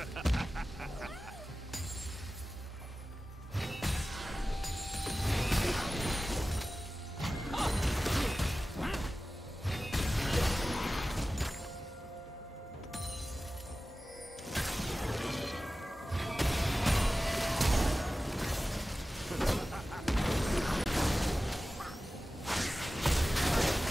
Double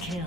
kill.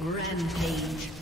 Rampage.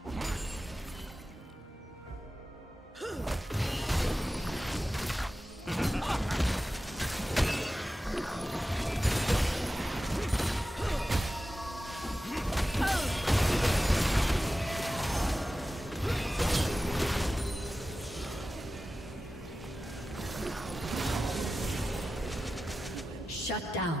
Shut down.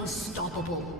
Unstoppable.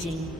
Dominating.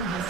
team has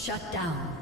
Shut down.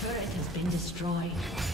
turret has been destroyed.